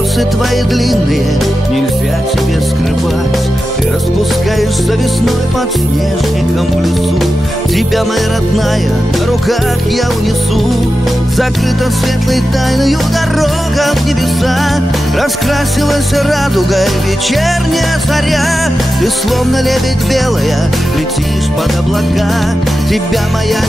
косы твои длинные Нельзя тебе скрывать. Ты распускаешься весной под снежником в лесу. Тебя, моя родная, на руках я унесу. Закрыта светлой тайною дорога в небеса. Раскрасилась радугой вечерняя заря. Ты словно лебедь белая, летишь под облака. Тебя, моя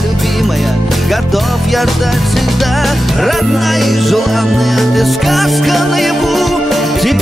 любимая, готов я ждать всегда. Родная и желанная, ты сказка наяву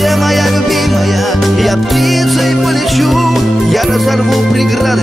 Тебе, моя любимая, я птицей полечу Я разорву преграды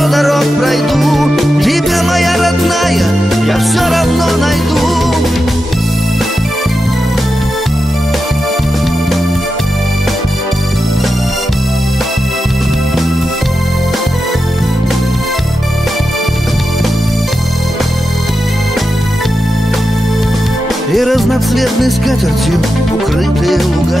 разноцветной скатертью укрытые луга.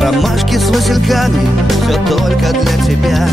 Ромашки с васильками, все только для тебя.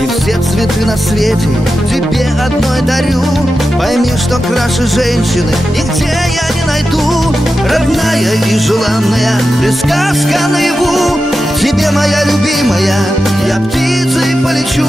И все цветы на свете тебе одной дарю. Пойми, что краше женщины нигде я не найду. Родная и желанная, сказка наяву. Тебе, моя любимая, я птицей полечу.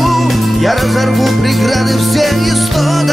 Я разорву преграды все и сто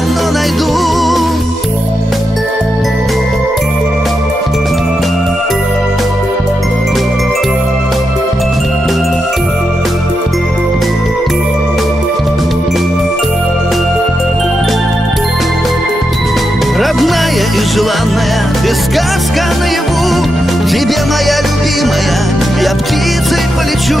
Родная и желанная, ты сказка наяву. Тебе, моя любимая, я птицей полечу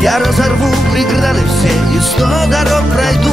Я разорву преграды все и сто дорог пройду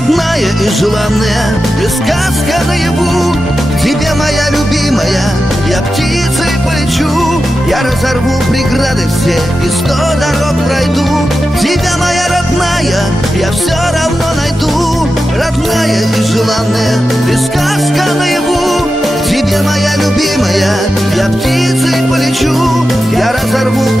родная и желанная И сказка наяву. Тебе, моя любимая, я птицей полечу. Я разорву преграды все и сто дорог пройду. Тебя, моя родная, я все равно найду. Родная и желанная, и сказка наяву. Тебе, моя любимая, я птицей полечу. Я разорву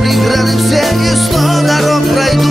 преграды все и сто дорог пройду.